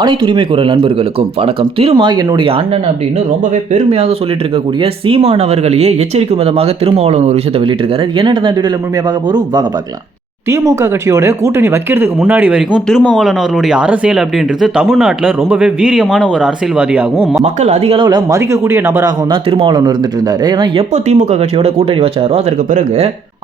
அனைத்து உரிமை குரல் நண்பர்களுக்கும் வணக்கம். திருமா என்னுடைய அண்ணன் அப்படின்னு ரொம்பவே பெருமையாக சொல்லிட்டு இருக்கக்கூடிய சீமான் அவர்களையே எச்சரிக்கும் விதமாக திருமாவளவன் ஒரு விஷயத்தை வெளியிட்டிருக்காரு. என்னென்ன தான் வீடியோவில் முழுமையாக பார்க்க போகிறோம் வாங்க பார்க்கலாம். திமுக கட்சியோட கூட்டணி வைக்கிறதுக்கு முன்னாடி வரைக்கும் திருமாவளவன் அவர்களுடைய அரசியல் அப்படின்றது தமிழ்நாட்டில் ரொம்பவே வீரியமான ஒரு அரசியல்வாதியாகவும் மக்கள் அதிக அளவில் மதிக்கக்கூடிய நபராகவும் தான் திருமாவளவன் இருந்துட்டு இருந்தார். ஏன்னா எப்போ திமுக கட்சியோட கூட்டணி வச்சாரோ அதற்கு பிறகு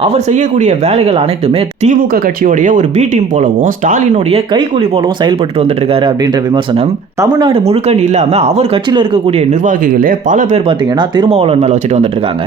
அவர் செய்யக்கூடிய வேலைகள் அனைத்துமே திமுக கட்சியோடைய ஒரு பி டீம் போலவும் ஸ்டாலினுடைய கைக்கூலி போலவும் செயல்பட்டு வந்துட்டு இருக்காரு அப்படின்ற விமர்சனம் தமிழ்நாடு முழுக்க இல்லாம அவர் கட்சியில் இருக்கக்கூடிய நிர்வாகிகளே பல பேர் பார்த்தீங்கன்னா திருமாவளவன் மேலே வச்சுட்டு வந்துட்டு இருக்காங்க.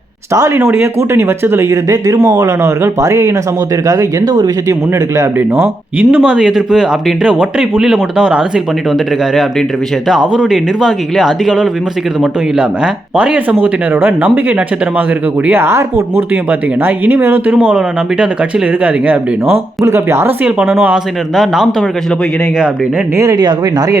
ஸ்டாலினுடைய கூட்டணி வச்சதுல இருந்தே திருமாவளவன் அவர்கள் பறைய இன சமூகத்திற்காக எந்த ஒரு விஷயத்தையும் முன்னெடுக்கல அப்படின்னும் இந்து மத எதிர்ப்பு அப்படின்ற ஒற்றை புள்ளியில மட்டும் தான் அவர் அரசியல் பண்ணிட்டு வந்துட்டு இருக்காரு அப்படின்ற விஷயத்தை அவருடைய நிர்வாகிகளே அதிக அளவில் விமர்சிக்கிறது மட்டும் இல்லாம பறையர் சமூகத்தினரோட நம்பிக்கை நட்சத்திரமாக இருக்கக்கூடிய ஏர்போர்ட் மூர்த்தியும் பார்த்தீங்கன்னா இனிமேலும் திருமாவளவனை நம்பிட்டு அந்த கட்சியில் இருக்காதீங்க அப்படின்னும் உங்களுக்கு அப்படி அரசியல் பண்ணணும் ஆசைன்னு இருந்தா நாம் தமிழ் கட்சியில் போய் இணைங்க அப்படின்னு நேரடியாகவே நிறைய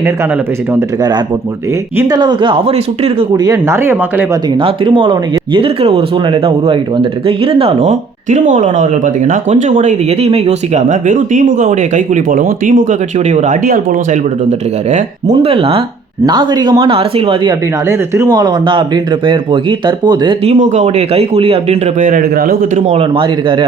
நேர்காணல பேசிட்டு வந்துட்டு இருக்காரு ஏர்போர்ட் மூர்த்தி. இந்த அளவுக்கு அவரை சுற்றி இருக்கக்கூடிய நிறைய மக்களே பார்த்தீங்கன்னா திருமாவளவனை எதிர்க்கிற ஒரு சூழ்நிலை தான் உருவாகிட்டு வந்துட்டு இருந்தாலும் திருமாவளவன் அவர்கள் பார்த்தீங்கன்னா கொஞ்சம் கூட இது எதையுமே யோசிக்காம வெறும் திமுகவுடைய கைக்கூலி போலவும் திமுக கட்சியுடைய ஒரு அடியால் போலவும் செயல்பட்டு வந்துட்டு இருக்காரு முன்பெல்லாம் நாகரிகமான அரசியல்வாதி அப்படின்னாலே இது திருமாவளவன் தான் அப்படின்ற பெயர் போகி தற்போது திமுகவுடைய கைக்கூலி அப்படின்ற பெயர் எடுக்கிற அளவுக்கு திருமாவளவன் மாறி இருக்காரு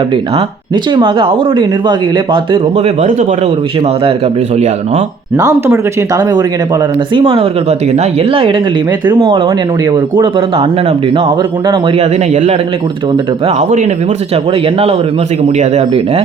அப்படின்னா நிச்சயமாக அவருடைய நிர்வாகிகளே பார்த்து ரொம்பவே வருத்தப்படுற ஒரு விஷயமாக தான் இருக்கு அப்படின்னு சொல்லி ஆகணும். நாம் தமிழ் கட்சியின் தலைமை ஒருங்கிணைப்பாளர் அந்த சீமான் அவர்கள் பார்த்தீங்கன்னா எல்லா இடங்கள்லையுமே திருமாவளவன் என்னுடைய ஒரு கூட பிறந்த அண்ணன் அப்படின்னும் அவருக்கு உண்டான மரியாதை நான் எல்லா இடங்களையும் கொடுத்துட்டு வந்துட்டு இருப்பேன். அவர் என்னை விமர்சிச்சா கூட என்னால் அவர் விமர்சிக்க முடியாது அப்படின்னு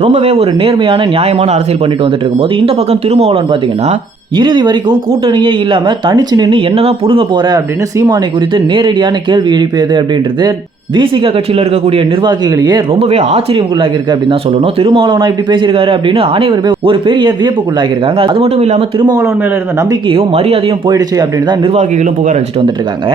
ரொம்பவே ஒரு நேர்மையான நியாயமான அரசியல் பண்ணிட்டு வந்துட்டு இருக்கும்போது இந்த பக்கம் திருமாவளவன் பார்த்தீங்கன்னா இறுதி வரைக்கும் கூட்டணியே இல்லாமல் தனிச்சு நின்று என்னதான் புடுங்க போற அப்படின்னு சீமானை குறித்து நேரடியான கேள்வி எழுப்பியது அப்படின்றது விசிக கட்சியில் இருக்கக்கூடிய நிர்வாகிகளையே ரொம்பவே ஆச்சரியமுக்குள்ளாகி இருக்கு அப்படின்னு தான் சொல்லணும். திருமாவளவனா இப்படி பேசியிருக்காரு அப்படின்னு அனைவருமே ஒரு பெரிய வியப்புக்குள்ளாகி இருக்காங்க அது மட்டும் இல்லாமல் திருமாவளவன் மேல இருந்த நம்பிக்கையும் மரியாதையும் போயிடுச்சு அப்படின்னு தான் நிர்வாகிகளும் புகார் அளிச்சுட்டு வந்துட்டு இருக்காங்க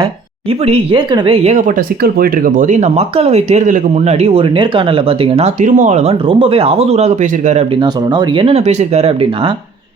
இப்படி ஏற்கனவே ஏகப்பட்ட சிக்கல் போயிட்டு இருக்கும் போது இந்த மக்களவை தேர்தலுக்கு முன்னாடி ஒரு நேர்காணலில் பார்த்தீங்கன்னா திருமாவளவன் ரொம்பவே அவதூறாக பேசியிருக்காரு அப்படின்னு தான் சொல்லணும். அவர் என்னென்ன பேசியிருக்காரு அப்படின்னா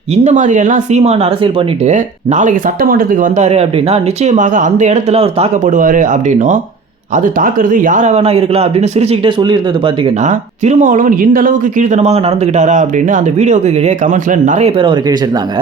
இந்த மாதிரி எல்லாம் சீமான் அரசியல் பண்ணிட்டு நாளைக்கு சட்டமன்றத்துக்கு வந்தாரு அப்படின்னா நிச்சயமாக அந்த இடத்துல அவர் தாக்கப்படுவார் அப்படின்னும். அது தாக்குறது யாரா வேணா இருக்கலாம் அப்படின்னு சிரிச்சுக்கிட்டே சொல்லியிருந்தது பார்த்தீங்கன்னா திருமாவளவன் இந்த அளவுக்கு கீழ்த்தனமாக நடந்துக்கிட்டாரா அப்படின்னு அந்த வீடியோக்கு கீழே கமெண்ட்ஸ்ல நிறைய பேர் அவர் கேட்டிருந்தாங்க.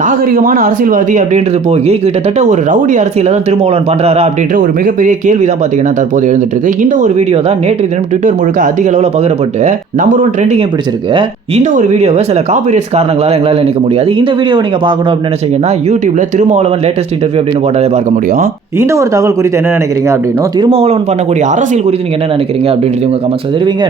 நாகரிகமான அரசியல்வாதி அப்படின்றது போய் கிட்டத்தட்ட ஒரு ரவுடி அரசியலை தான் திருமாவளவன் பண்ணுறாரா அப்படின்ற ஒரு மிகப்பெரிய கேள்வி தான் பார்த்தீங்கன்னா தற்போது எழுந்துட்டு இருக்கு இந்த ஒரு வீடியோ தான் நேற்று தினம் ட்விட்டர் முழுக்க அதிக அளவில் பகிரப்பட்டு நம்பர் ஒன் ட்ரெண்டிங்கே பிடிச்சிருக்கு. இந்த ஒரு வீடியோவை சில காப்பிரைட்ஸ் காரணங்களால் எங்களால் நினைக்க முடியாது. இந்த வீடியோவை நீங்கள் பார்க்கணும் அப்படின்னு நினைச்சீங்கன்னா யூடியூப்ல திருமாவளவன் லேட்டஸ்ட் இன்டர்வியூ அப்படின்னு போட்டாலே பார்க்க முடியும். இந்த ஒரு தகவல் குறித்து என்ன நினைக்கிறீங்க அப்படின்னும் திருமாவளவன் பண்ணக்கூடிய அரசியல் குறித்து நீங்கள் என்ன நினைக்கிறீங்க அப்படின்றது உங்கள் கமெண்ட்ஸ் தெரிவிங்க.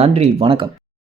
நன்றி வணக்கம்.